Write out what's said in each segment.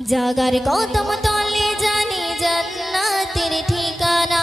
জাগার কদম তলে জানি জান্নাতের ঠিকানা।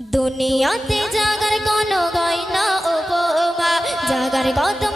দুনিয়াতে জাগার কোনো গয়না উপমা জাগার কদম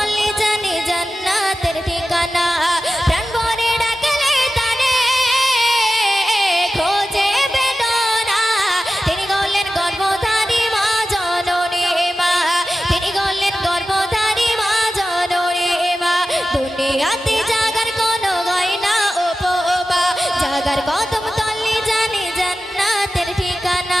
যার কদম তলে জানে জান্নাতের ঠিকানা।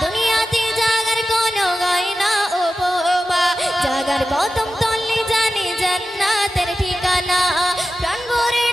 দুনিয়াতে জাগার কোনো গয়না ও বোবা। জাগার কদম তলে জানে জান্নাতের ঠিকানা। প্রাণ ভরে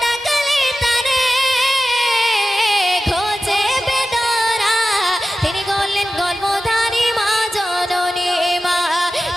তিনি গলেন গর্ভধারী মা জননী মা।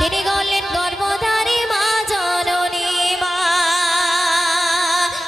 তিনি গলেন গর্ভধারী মা জননী মা।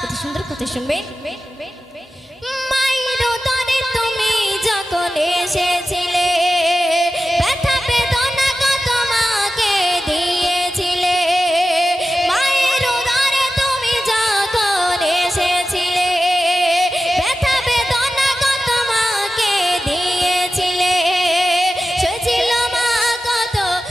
কত সুন্দর কথা যখন এসেছিল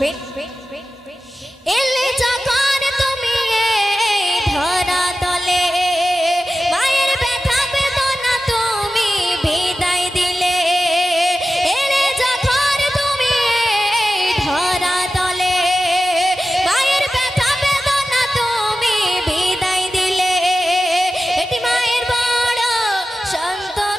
দেখবেন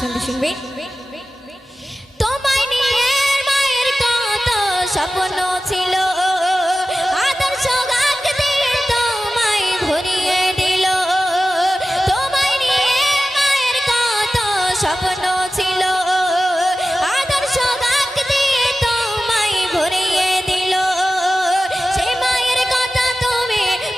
অনুষ্ঠানটি শুনবেন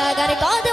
I got it Jagarikota.